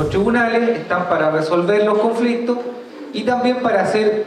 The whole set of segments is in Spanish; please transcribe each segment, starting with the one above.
Los tribunales están para resolver los conflictos y también para hacer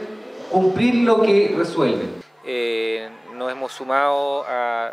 cumplir lo que resuelven. Eh, nos hemos sumado a,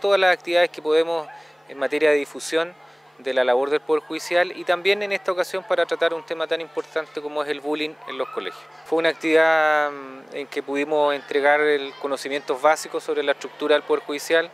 todas las actividades que podemos en materia de difusión de la labor del Poder Judicial y también en esta ocasión para tratar un tema tan importante como es el bullying en los colegios. Fue una actividad mm, en que pudimos entregar conocimientos básicos sobre la estructura del Poder Judicial,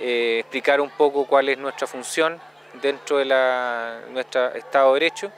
eh, explicar un poco cuál es nuestra función dentro de la, nuestro Estado de Derecho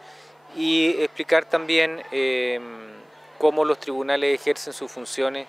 y explicar también eh, cómo los tribunales ejercen sus funciones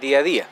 día a día.